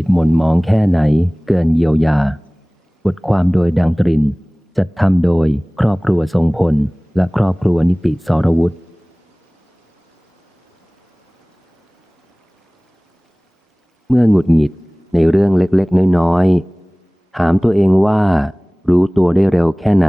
จิตหม่นมองแค่ไหน เกินเยียวยา บทความโดยดังตริน จัดทำโดยครอบครัวทรงพล และครอบครัวนิติสรวุฒิเมื่อหงุดหงิดในเรื่องเล็กๆ น้อยๆ ถามตัวเองว่า รู้ตัวได้เร็วแค่ไหน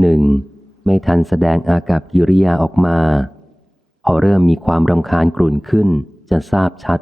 หนึ่งไม่ทันแสดงอากับกิริยาออกมา พอเริ่มมีความรำคาญกลุ่นขึ้นจะทราบชัด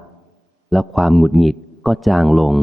และความหงุดหงิดก็จางลง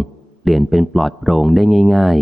เปลี่ยนเป็นปลอดโปร่งได้ง่าย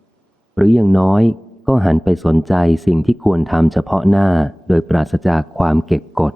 ๆ หรืออย่างน้อยก็หันไปสนใจสิ่งที่ควรทำเฉพาะหน้าโดยปราศจากความเก็บกด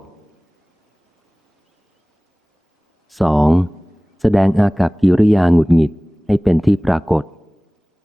2. แสดงอากับกิริยาหงุดหงิดให้เป็นที่ปรากฏ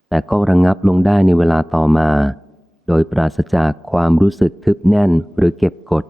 แต่ก็ระงงับลงได้ในเวลาต่อมา โดยปราศจากความรู้สึกทึบแน่นหรือเก็บกด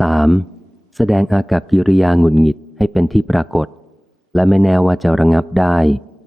3. แสดงอากับกิริยาหงุดหงิดให้เป็นที่ปรากฏ และไม่แน่ว่าจะระงับได้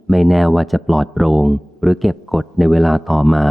ไม่แน่ว่าจะปลอดโปร่งหรือเก็บกดในเวลาต่อมา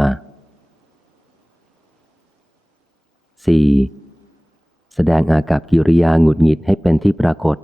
4. แสดงอากับกิริยาหงุดหงิดให้เป็นที่ปรากฏ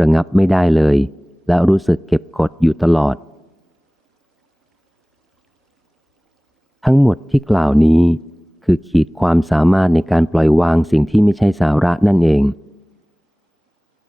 ระงับไม่ได้เลย และรู้สึกเก็บกดอยู่ตลอด ทั้งหมดที่กล่าวนี้คือขีดความสามารถในการปล่อยวางสิ่งที่ไม่ใช่สาระนั่นเอง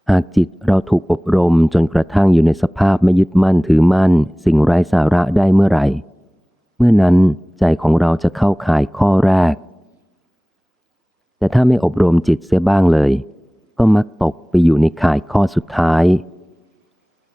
หากจิตเราถูกอบรมจนกระทั่งอยู่ในสภาพไม่ยึดมั่นถือมั่น สิ่งไร้สาระได้เมื่อไหร่ เมื่อนั้นใจของเราจะเข้าข่ายข้อแรก แต่ถ้าไม่อบรมจิตเสียบ้างเลย ก็มักตกไปอยู่ในข่ายข้อสุดท้าย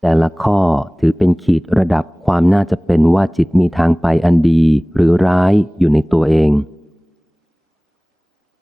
แต่ละข้อถือเป็นขีดระดับความน่าจะเป็นว่าจิตมีทางไปอันดีหรือร้ายอยู่ในตัวเอง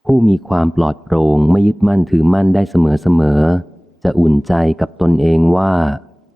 ผู้มีความปลอดโปร่งไม่ยึดมั่นถือมั่นได้เสมอๆ จะอุ่นใจกับตนเองว่า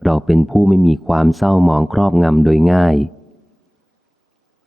เราเป็นผู้ไม่มีความเศร้าหมองครอบงำโดยง่าย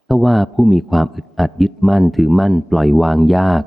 ถ้าว่าผู้มีความอึดอัดยึดมั่นถือมั่นปล่อยวางยาก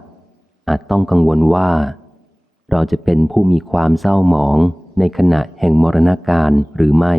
อาจต้องกังวลว่า เราจะเป็นผู้มีความเศร้าหมองในขณะแห่งมรณาการหรือไม่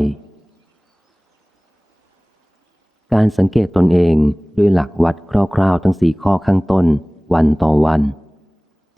การสังเกตตนเองด้วยหลักวัดคร่าวๆ ทั้งสี่ข้อข้างต้น วันต่อวัน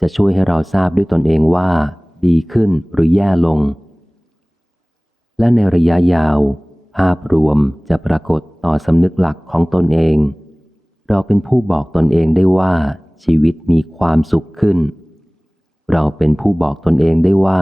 จะช่วยให้เราทราบด้วยตนเองว่า ดีขึ้นหรือแย่ลง และในระยะยาว ภาพรวมจะปรากฏต่อสำนึกหลักของตนเอง เราเป็นผู้บอกตนเองได้ว่าชีวิตมีความสุขขึ้น เราเป็นผู้บอกตนเองได้ว่า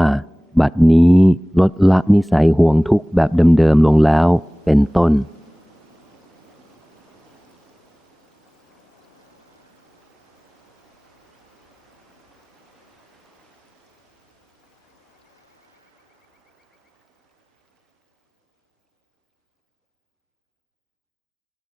บัดนี้ลดละนิสัยห่วงทุกข์แบบเดิมๆลงแล้วเป็นต้น